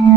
একদিন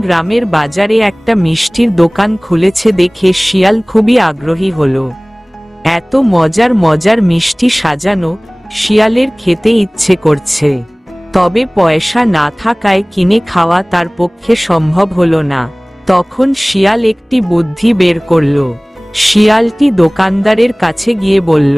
গ্রামের বাজারে একটা মিষ্টির দোকান খুলেছে দেখে শিয়াল খুবই আগ্রহী হলো। এত মজার মজার মিষ্টি সাজানো শিয়ালের খেতে ইচ্ছে করছে। তবে পয়সা না থাকায় কিনে খাওয়া তার পক্ষে সম্ভব হলো না। তখন শিয়াল একটি বুদ্ধি বের করল। শিয়ালটি দোকানদারের কাছে গিয়ে বলল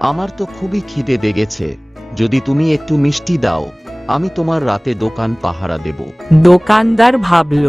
আমার তো খুবই খিদে লেগেছে। যদি তুমি একটু মিষ্টি দাও আমি তোমার রাতে দোকান পাহারা দেব। দোকানদার ভাবল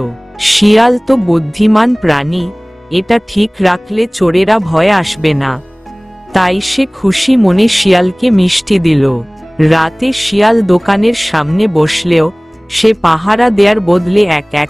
শিয়াল তো বুদ্ধিমান প্রাণী এটা ঠিক রাখলে চোরেরা ভয় আসবে না। তাই সে খুশি মনে শিয়ালকে মিষ্টি দিল। রাতে শিয়াল দোকানের সামনে বসলেও সে পাহারা দেয়ার বদলে এক এক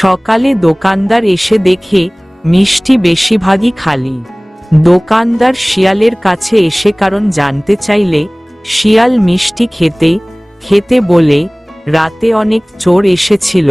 সকালে দোকানদার এসে দেখে, মিষ্টি বেশিরভাগই খালি। দোকানদার শিয়ালের কাছে এসে কারণ জানতে চাইলে, শিয়াল মিষ্টি খেতে খেতে বলে, রাতে অনেক চোর এসেছিল,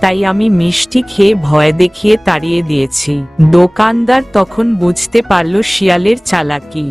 তাই আমি মিষ্টি খেয়ে ভয় দেখিয়ে তাড়িয়ে দিয়েছি। দোকানদার তখন বুঝতে পারল শিয়ালের চালাকি।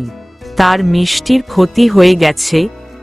তার মিষ্টির ক্ষতি হয়ে গেছে,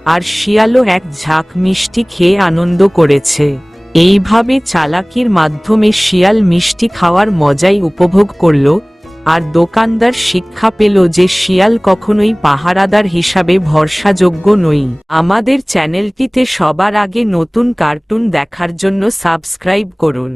আর শিয়ালও এক ঝাঁক মিষ্টি খেয়ে আনন্দ করেছে। এইভাবে চালাকির মাধ্যমে শিয়াল মিষ্টি খাওয়ার মজাই উপভোগ করল, আর দোকানদার শিক্ষা পেল যে শিয়াল কখনোই পাহারাদার হিসাবে ভরসাযোগ্য নই। আমাদের চ্যানেলটিতে সবার আগে নতুন কার্টুন দেখার জন্য সাবস্ক্রাইব করুন।